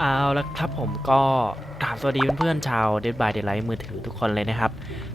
เอาละครับผมก็กราบสวัสดีเพื่อนๆชาว Dead by Daylight มือถือทุกคนเลยนะครับ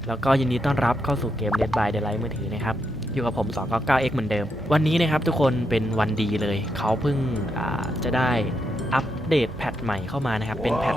แล้วก็ยินดีต้อนรับเข้าสู่เกม Dead by Daylight มือถือนะครับ อยู่กับผม 299x เหมือนเดิม วันนี้นะครับทุกคนเป็นวันดีเลย เขาเพิ่งอ่าจะได้อัปเดตแพทใหม่เข้ามานะครับ เป็นแพท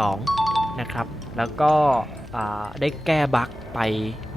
3.7.2 นะครับ แล้วก็อ่าได้แก้บั๊กไป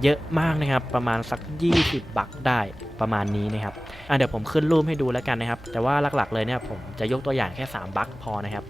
เยอะมากนะครับ ประมาณสัก 20 บั๊กได้ ประมาณนี้นะครับอะเดี๋ยวผมขึ้นรูปให้ดูแล้วกันนะครับ แต่ว่าหลักๆเลยเนี่ยผมจะยกตัวอย่างแค่ 3บั๊กพอนะครับ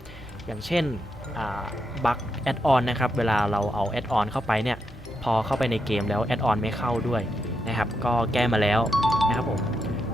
อย่างเช่นบั๊กแอดออนนะครับ เวลาเราเอาแอดออนเข้าไปเนี่ย พอเข้าไปในเกมแล้วแอดออนไม่เข้าด้วยนะครับ ก็แก้มาแล้วนะครับผม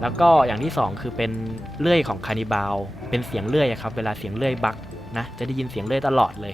แล้วก็อย่างที่ 2 คือเป็นเลื่อยของคานิบาล เป็นเสียงเลื่อยอะครับ เวลาเสียงเลื่อยบั๊กนะ จะได้ยินเสียงเลื่อยตลอดเลย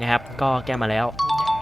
นะครับ ก็แก้มาแล้ว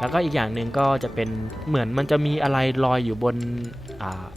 แล้วก็อีกอย่างหนึ่งก็จะเป็นเหมือนมันจะมีอะไรลอยอยู่บน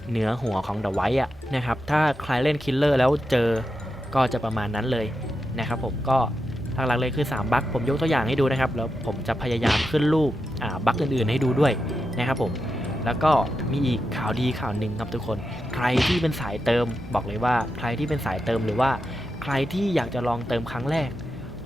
เหนือหัวของเดอะไวท์อะนะครับ ถ้าใครเล่นคิลเลอร์แล้วเจอก็จะประมาณนั้นเลยนะครับผมก็หลักๆเลยคือ 3บั๊กผมยกตัวอย่างให้ดูนะครับ แล้วผมจะพยายามขึ้นรูปบั๊กอื่นๆให้ดูด้วยนะครับผมแล้วก็มีอีกข่าวดีข่าวหนึ่งครับทุกคน ใครที่เป็นสายเติมบอกเลยว่า ใครที่เป็นสายเติมหรือว่า ใครที่อยากจะลองเติมครั้งแรก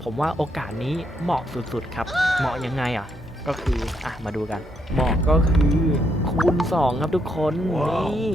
ผมว่าโอกาสนี้เหมาะสุดๆครับ เหมาะยังไงอะ ก็คืออะมาดูกันเหมาะก็คือคูณ 2 ครับทุกคนนี่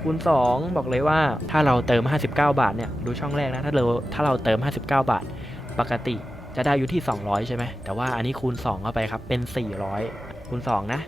คูณ 2 บอกเลยว่าถ้าเราเติม 59 บาทเนี่ยดูช่องแรกนะถ้าเราถ้าเราเติม 59 บาท ปกติจะได้อยู่ที่ 200 ใช่ไหมแต่ว่าอันนี้คูณ 2 เข้าไปครับเป็น 400 คูณ 2 นะ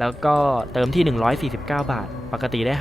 แล้วก็เติมที่ 149 บาท ปกติได้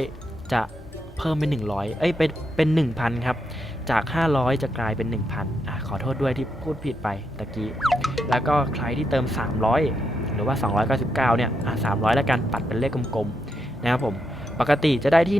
500 จะเพิ่มเป็น 100 เอ้ยเป็นเป็น 1,000 ครับ จาก 500 จะกลายเป็น 1,000อะขอโทษด้วยที่พูดผิดไปตะกี้ แล้วก็ใครที่เติม 300 หรือว่า 299 เนี่ยอะ300 แล้วกันปัดเป็นเลขกลมๆนะครับผมปกติจะได้ที่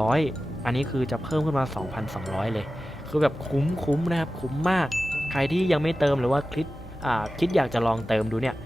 1,100 อันนี้คือจะเพิ่มขึ้นมา 2,200 เลย คือแบบคุ้มคุ้มนะครับคุ้มมาก ใครที่ยังไม่เติมหรือว่าคิดอ่าคิดอยากจะลองเติมดูเนี่ย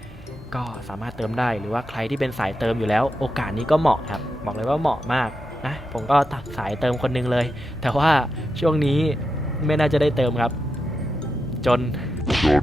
ก็สามารถเติมได้หรือว่าใครที่เป็นสายเติมอยู่แล้ว โอกาสนี้ก็เหมาะครับบอกเลยว่าเหมาะมากนะผมก็ตัดสายเติมคนหนึงเลย แต่ว่าช่วงนี้ไม่น่าจะได้เติมครับ จนบ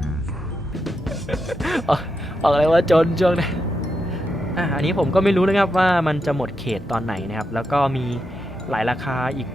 อกเลยว่าจนช่วงนี้อะอันนี้ผมก็ไม่รู้นะครับว่ามันจะหมดเขตตอนไหนนะครับ แล้วก็มีหลายราคาอีก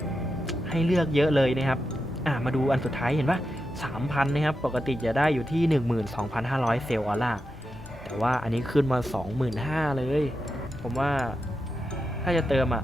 ให้เลือกเยอะเลยนะครับ อะมาดูอันสุดท้ายเห็นปะ3,000นะครับ ปกติจะได้อยู่ที่ 12,500 เซลล์ออร่าแต่ว่าอันนี้ขึ้นมา 25,000 เลย ผมว่าถ้าจะเติมอะ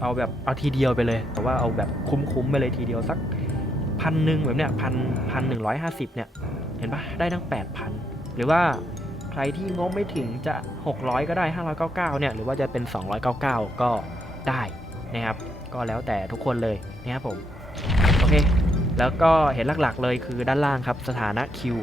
เอาแบบเอาทีเดียวไปเลย แต่ว่าเอาแบบคุ้มๆไปเลยทีเดียวสัก พันหนึ่งแบบเนี้ยพันพันหนึ่งร้อยห้าสิบเนี่ยเห็นปะได้ทั้ง8,000หรือว่าใครที่งบไม่ถึงจะ 600 ก็ได้ 599 เนี่ย หรือว่าจะเป็น 299 ก็ได้นะครับ ก็แล้วแต่ทุกคนเลยนะครับผม โอเค แล้วก็เห็นหลักๆเลยคือด้านล่างครับ สถานะคิว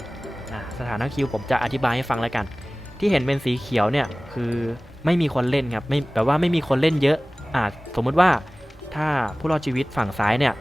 สถานะคิวผมจะอธิบายให้ฟังแล้วกัน ที่เห็นเป็นสีเขียวเนี่ย คือไม่มีคนเล่นครับ ไม่แบบว่าไม่มีคนเล่นเยอะอ่าสมมุติว่าถ้าผู้รอดชีวิตฝั่งซ้ายเนี่ย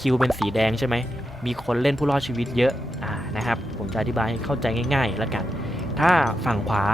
คิวเป็นสีแดงใช่ไหม มีคนเล่นผู้รอดชีวิตเยอะอ่านะครับ ผมจะอธิบายให้เข้าใจง่ายๆแล้วกัน ถ้าฝั่งขวา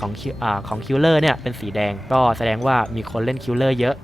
ของคิวอ่าของคิลเลอร์เนี่ยเป็นสีแดง ก็แสดงว่ามีคนเล่นคิลเลอร์เยอะ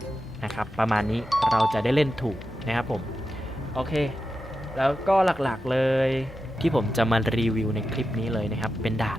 นะครับ ประมาณนี้เราจะได้เล่นถูกนะครับผม โอเค แล้วก็หลักๆเลยที่ผมจะมารีวิวในคลิปนี้เลยนะครับ เป็นด่าน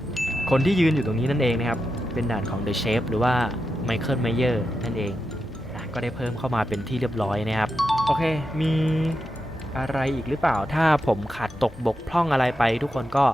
คนที่ยืนอยู่ตรงนี้นั่นเองนะครับ เป็นด่านของ The Chef หรือว่า Michael Mayer นั่นเองก็ได้เพิ่มเข้ามาเป็นที่เรียบร้อยนะครับ โอเค มีอะไรอีกหรือเปล่า ถ้าผมขาดตกบกพร่องอะไรไป ทุกคนก็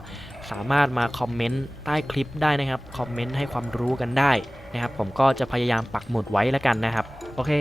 สามารถมาคอมเมนต์ใต้คลิปได้นะครับ คอมเมนต์ให้ความรู้กันได้นะครับ ผมก็จะพยายามปักหมุดไว้แล้วกันนะครับ โอเค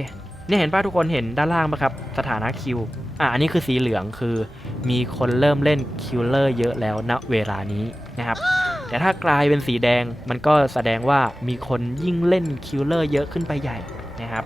เนี่ยเห็นป่ะทุกคนเห็นด้านล่างปะครับ สถานะคิว อะ อันนี้คือสีเหลืองคือ มีคนเริ่มเล่นคิลเลอร์เยอะแล้วณเวลานี้นะครับ แต่ถ้ากลายเป็นสีแดง มันก็แสดงว่ามีคนยิ่งเล่นคิลเลอร์เยอะขึ้นไปใหญ่นะครับ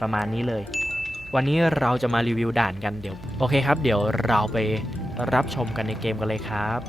ประมาณนี้เลย วันนี้เราจะมารีวิวด่านกันเดี๋ยวโอเคครับ เดี๋ยวเราไปรับชมกันในเกมกันเลยครับ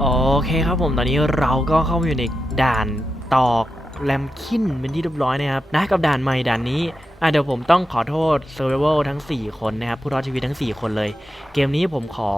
โอเคครับผมตอนนี้เราก็เข้ามาอยู่ในด่านตอกแลมคินเป็นที่เรียบร้อยนะครับนะกับด่านใหม่ด่านนี้อะเดี๋ยวผมต้องขอโทษเซอร์เวลทั้ง 4 คนนะครับผู้รอดชีวิตทั้ง 4 คนเลย เกมนี้ผมขอ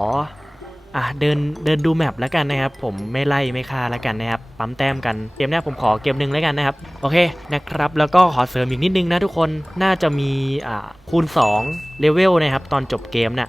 อะเดินเดินดูแมปแล้วกันนะครับ ผมไม่ไล่ไม่ฆ่าแล้วกันนะครับ ปั๊มแต้มกันเกมนี้ผมขอเกมหนึ่งแล้วกันนะครับ โอเคนะครับ แล้วก็ขอเสริมอีกนิดนึงนะทุกคนน่าจะมีอ่าคูณ2เลเวลนะครับ ตอนจบเกมน่ะ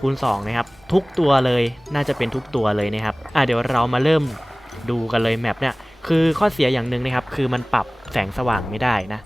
คูณ2นะครับทุกตัวเลยน่าจะเป็นทุกตัวเลยนะครับอะเดี๋ยวเรามาเริ่มดูกันเลยแมปเนี่ยคือข้อเสียอย่างหนึ่งนะครับ คือมันปรับแสงสว่างไม่ได้นะ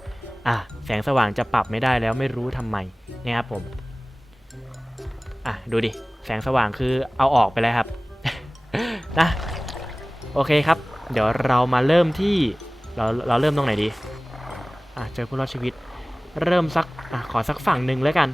อะแสงสว่างจะปรับไม่ได้แล้วไม่รู้ทำไมนะครับผมอะดูดิ แสงสว่างคือเอาออกไปแล้วครับ นะ โอเคครับ เดี๋ยวเรามาเริ่มที่ เราเราเริ่มตรงไหนดี อะเจอผู้รอดชีวิต เริ่มสักอะขอสักฝั่งหนึ่งแล้วกัน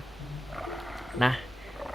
นะ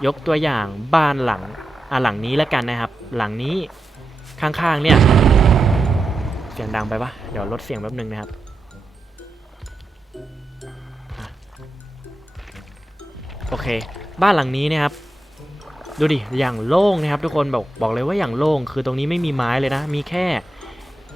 ยกตัวอย่างบ้านหลังอะหลังนี้แล้วกันนะครับ หลังนี้ข้างๆเนี่ย เสียงดังไปปะเดี๋ยวลดเสียงแป๊บหนึงนะครับโอเค บ้านหลังนี้นะครับ ดูดิ อย่างโล่งนะครับทุกคนบอกบอกเลยว่าอย่างโล่งคือตรงนี้ไม่มีไม้เลยนะ มีแค่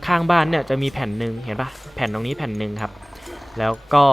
ข้างบ้านเนี่ยจะมีแผ่นหนึ่งเห็นปะแผ่นตรงนี้แผ่นหนึ่งครับ แล้วก็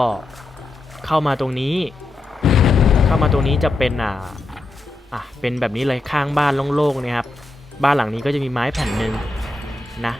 เข้ามาตรงนี้ เข้ามาตรงนี้จะเป็นอ่าอะเป็นแบบนี้เลยข้างบ้านโล่งๆเนี่ยครับบ้านหลังนี้ก็จะมีไม้แผ่นหนึ่งนะ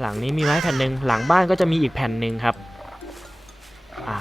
หลังนี้มีไม้แผ่นหนึ่งหลังบ้านก็จะมีอีกแผ่นหนึ่งครับอ่า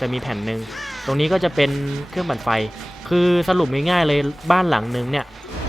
จะมีแผ่นหนึ่ง ตรงนี้ก็จะเป็นเครื่องปั่นไฟ คือสรุปง่ายๆเลยบ้านหลังหนึ่งเนี่ย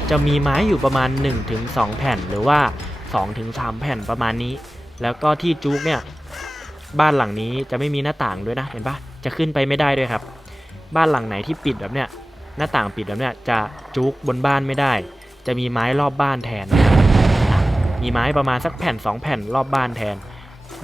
จะมีไม้อยู่ประมาณ 1-2 แผ่นหรือว่า 2-3 แผ่นประมาณนี้ แล้วก็ที่จุกเนี่ยบ้านหลังนี้จะไม่มีหน้าต่างด้วยนะเห็นปะจะขึ้นไปไม่ได้ด้วยครับ บ้านหลังไหนที่ปิดแบบเนี้ยหน้าต่างปิดแบบเนี้ยจะจุกบนบ้านไม่ได้ จะมีไม้รอบบ้านแทน มีไม้ประมาณสักแผ่น 2 แผ่นรอบบ้านแทน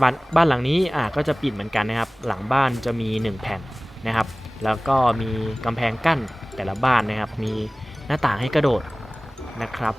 บ้านบ้านหลังนี้อะก็จะปิดเหมือนกันนะครับ หลังบ้านจะมี 1 แผ่นนะครับ แล้วก็มีกำแพงกั้นแต่ละบ้านนะครับ มีหน้าต่างให้กระโดดนะครับ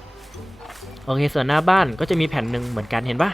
โอเคส่วนหน้าบ้านก็จะมีแผ่นหนึ่งเหมือนกันเห็นปะ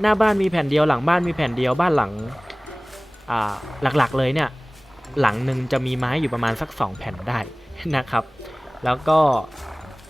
หน้าบ้านมีแผ่นเดียวหลังบ้านมีแผ่นเดียวบ้านหลังหลักๆเลยเนี่ยหลังหนึ่งจะมีไม้อยู่ประมาณสัก 2 แผ่นได้นะครับ แล้วก็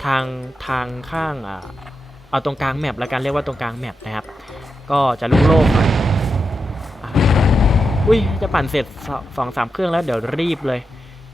ทางทางข้างอเอาตรงกลางแมปแล้วกันเรียกว่าตรงกลางแมปนะครับ ก็จะโล่งๆหน่อย อุ้ยจะปั่นเสร็จสองสามเครื่องแล้วเดี๋ยวรีบเลย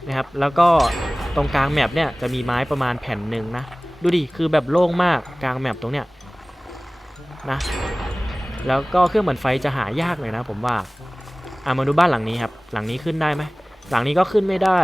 นะครับ แล้วก็ตรงกลางแมปเนี่ยจะมีไม้ประมาณแผ่นหนึ่งนะ ดูดิ คือแบบโล่งมากกลางแมปตรงเนี้ยนะ แล้วก็เครื่องปั่นไฟจะหายากหน่อยนะ ผมว่าอะมาดูบ้านหลังนี้ครับ หลังนี้ขึ้นได้ไหมหลังนี้ก็ขึ้นไม่ได้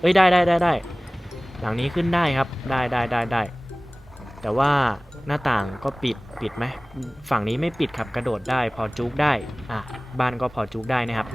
เอ้ยได้ได้ได้ได้ หลังนี้ขึ้นได้ครับ ได้ได้ได้ได้ แต่ว่า หน้าต่างก็ปิดปิดไหมฝั่งนี้ไม่ปิดครับกระโดดได้พอจุกได้อะบ้านก็พอจุกได้นะครับ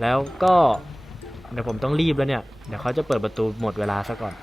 แล้วก็เดี๋ยวผมต้องรีบแล้วเนี่ยเดี๋ยวเขาจะเปิดประตูหมดเวลาซะก่อน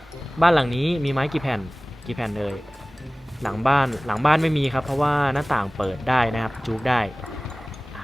บ้านหลังนี้มีไม้กี่แผ่นกี่แผ่นเลยหลังบ้านหลังบ้านไม่มีครับ เพราะว่าหน้าต่างเปิดได้นะครับจุกได้อะ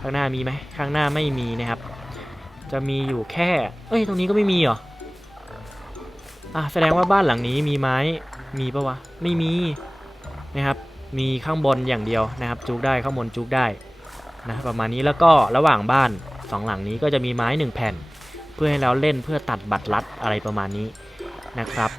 ข้างหน้ามีไหมข้างหน้าไม่มีนะครับ จะมีอยู่แค่ เอ้ยตรงนี้ก็ไม่มีเหรอ อะแสดงว่าบ้านหลังนี้มีไม้มีปะวะไม่มีนะครับมีข้างบนอย่างเดียวนะครับจุกได้ข้างบนจุกได้นะประมาณนี้แล้วก็ระหว่างบ้านสองหลังนี้ก็จะมีไม้หนึ่งแผ่น เพื่อให้เราเล่นเพื่อตัดบัตรลัดอะไรประมาณนี้นะครับ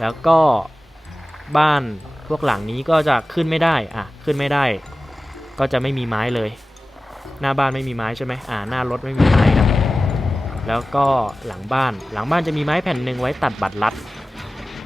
แล้วก็บ้านพวกหลังนี้ก็จะขึ้นไม่ได้อะขึ้นไม่ได้ ก็จะไม่มีไม้เลย หน้าบ้านไม่มีไม้ใช่ไหมอ่าหน้ารถไม่มีไม้ครับ แล้วก็หลังบ้านหลังบ้านจะมีไม้แผ่นหนึ่งไว้ตัดบัตรลัด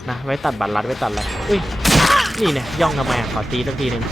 นะไว้ตัดบัตรลัดไว้ตัดอะไรอุ้ยนี่เนี่ยย่องทำไมอะขอตีสักทีหนึ่ง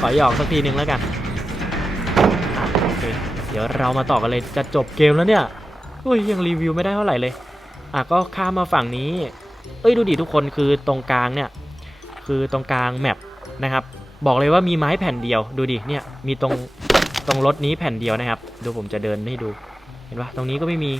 ขอหยอกสักทีหนึ่งแล้วกันโอเคเดี๋ยวเรามาต่อกันเลยจะจบเกมแล้วเนี่ยอุ้ยยังรีวิวไม่ได้เท่าไหร่เลยอะก็ข้ามมาฝั่งนี้ เอ้ยดูดิทุกคนคือตรงกลางเนี่ยคือตรงกลางแมปนะครับบอกเลยว่ามีไม้แผ่นเดียวดูดิเนี่ยมีตรงตรงรถนี้แผ่นเดียวนะครับดูผมจะเดินให้ดู เห็นปะตรงนี้ก็ไม่มี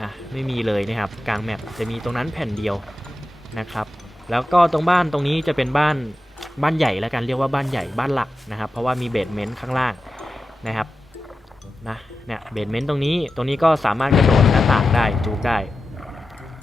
อะไม่มีเลยนะครับ กลางแมปจะมีตรงนั้นแผ่นเดียวนะครับ แล้วก็ตรงบ้านตรงนี้จะเป็นบ้านบ้านใหญ่แล้วกันเรียกว่าบ้านใหญ่บ้านหลักนะครับ เพราะว่ามีเบสเมนต์ข้างล่างนะครับนะเนี่ยเบสเมนต์ตรงนี้ตรงนี้ก็สามารถกระโดดหน้าต่างได้จูกได้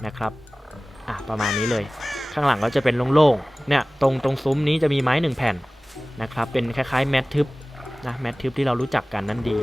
นะครับอะประมาณนี้เลย ข้างหลังก็จะเป็นโล่งๆเนี่ยตรงตรงซุ้มนี้จะมีไม้หนึ่งแผ่นนะครับเป็นคล้ายๆแมททึบนะแมททึบที่เรารู้จักกันนั่นดี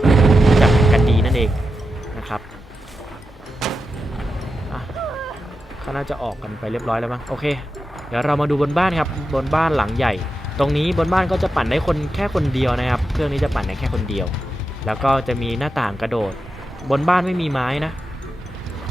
กันดีนั่นเองนะครับอะเขาน่าจะออกกันไปเรียบร้อยแล้วมั้งโอเค เดี๋ยวเรามาดูบนบ้านครับบนบ้านหลังใหญ่ ตรงนี้บนบ้านก็จะปั่นได้คนแค่คนเดียวนะครับ เครื่องนี้จะปั่นได้แค่คนเดียว แล้วก็จะมีหน้าต่างกระโดด บนบ้านไม่มีไม้นะ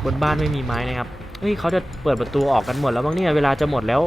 บนบ้านไม่มีไม้นะครับเฮ้ยเขาจะเปิดประตูออกกันหมดแล้วบ้างเนี่ยเวลาจะหมดแล้ว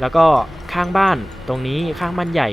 แล้วก็ข้างบ้านตรงนี้ข้างบ้านใหญ่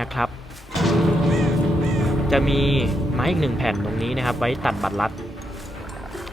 นะครับ จะมี ไม้อีกหนึ่งแผ่นตรงนี้นะครับ ไว้ตัดบัตรลัด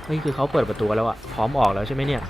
เฮ้ยคือเขาเปิดประตูแล้วอะพร้อมออกแล้วใช่ไหมเนี่ย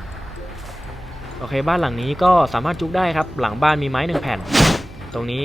โอเคบ้านหลังนี้ก็สามารถจุกได้ครับ หลังบ้านมีไม้หนึ่งแผ่น ตรงนี้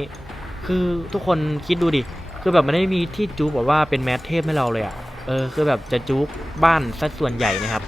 คือทุกคนคิดดูดิคือแบบมันไม่มีที่จูบแบบว่าเป็นแมทเทพให้เราเลยอะเออคือแบบจะจุกบ้านสัดส่วนใหญ่นะครับ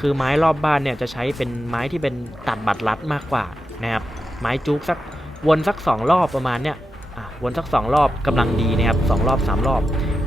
คือไม้รอบบ้านเนี่ยจะใช้เป็นไม้ที่เป็นตัดบัตรลัดมากกว่านะครับไม้จุกสักวนสักสองรอบประมาณเนี้ยอะวนสักสองรอบกำลังดีนะครับสองรอบสามรอบ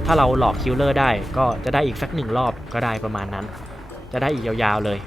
ถ้าเราหลอกคิลเลอร์ได้ก็จะได้อีกสักหนึ่งรอบก็ได้ประมาณนั้น จะได้อีกยาวๆเลย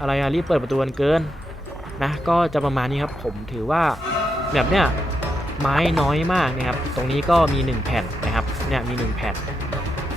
อะไรอะรีบเปิดประตูกันเกินนะก็จะประมาณนี้ครับผมถือว่าแบบเนี้ยไม้น้อยมากนะครับ ตรงนี้ก็มี 1 แผ่นนะครับเนี่ยมี 1 แผ่น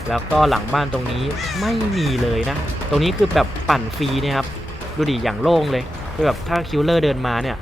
แล้วก็หลังบ้านตรงนี้ไม่มีเลยนะ ตรงนี้คือแบบปั่นฟรีนะครับ ดูดิอย่างโล่งเลยคือแบบถ้าคิลเลอร์เดินมาเนี่ย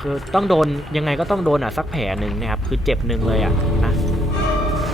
คือต้องโดนยังไงก็ต้องโดนอะสักแผลหนึ่งนะครับ คือเจ็บหนึ่งเลยอะนะ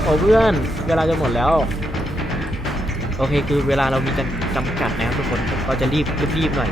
โอ้เพื่อน เวลาจะหมดแล้ว โอเคคือเวลาเรามีจำกัดนะครับทุกคนผมก็จะรีบรีบหน่อย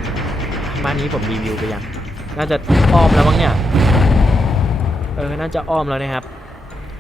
บ้านนี้ผมรีวิวไปยัง น่าจะอ้อมแล้วมั้งเนี่ย เออ น่าจะอ้อมแล้วนะครับ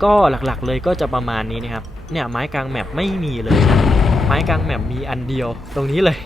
ก็หลักๆเลยก็จะประมาณนี้นะครับ เนี่ยไม้กลางแมปไม่มีเลยนะไม้กลางแมปมีอันเดียว ตรงนี้เลย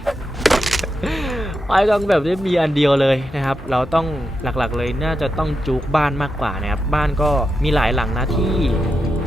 ไม้กลางแมปนี่มีอันเดียวเลยนะครับ เราต้องหลักๆเลยน่าจะต้องจูกบ้านมากกว่านะครับ บ้านก็มีหลายหลังนะที่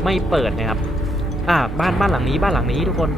ไม่เปิดนะครับอ่าบ้านบ้านหลังนี้บ้านหลังนี้ทุกคน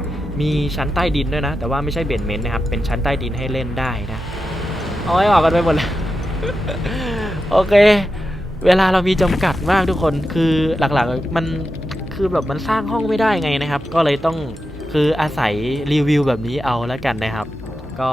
มีชั้นใต้ดินด้วยนะ แต่ว่าไม่ใช่เบนเมนต์นะครับ เป็นชั้นใต้ดินให้เล่นได้นะเอาให้ออกกันไปหมดเลยโอเค เวลาเรามีจำกัดมากทุกคนคือหลักๆมันคือแบบมันสร้างห้องไม่ได้ไงนะครับ ก็เลยต้องคืออาศัยรีวิวแบบนี้เอาแล้วกันนะครับ ก็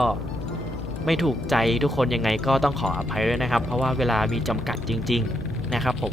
ไม่ถูกใจทุกคนยังไงก็ต้องขออภัยด้วยนะครับ เพราะว่าเวลามีจำกัดจริง ๆนะครับผม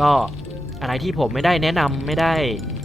ก็ อะไรที่ผมไม่ได้แนะนำไม่ได้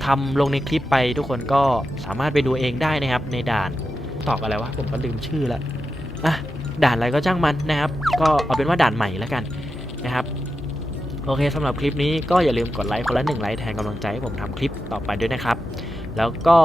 ทำลงในคลิปไปทุกคนก็สามารถไปดูเองได้นะครับ ในด่านตอบอะไรวะผมก็ลืมชื่อล้วอะด่านอะไรก็จ้างมันนะครับ ก็เอาเป็นว่าด่านใหม่แล้วกันนะครับโอเคสำหรับคลิปนี้ก็อย่าลืมกดไลค์คนละหนึ่งไลค์แทนกำลังใจให้ผมทำคลิปต่อไปด้วยนะครับ แล้วก็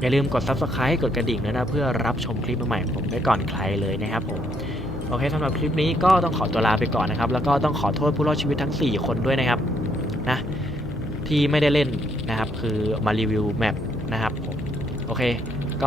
อย่าลืมกด Subscribe กดกระดิ่งด้วยนะ เพื่อรับชมคลิปใหม่ผมได้ก่อนใครเลยนะครับผมโอเคสำหรับคลิปนี้ก็ต้องขอตัวลาไปก่อนนะครับ แล้วก็ต้องขอโทษผู้รอดชีวิตทั้ง 4 คนด้วยนะครับ นะที่ไม่ได้เล่นนะครับ คือมารีวิวแมปนะครับผมโอเค ก็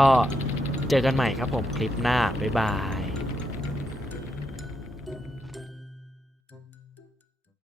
เจอกันใหม่ครับผมคลิปหน้า บ๊ายบาย